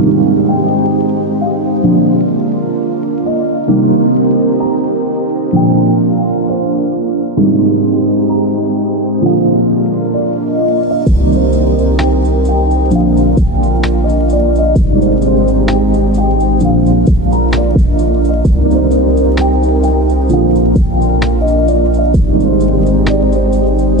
you.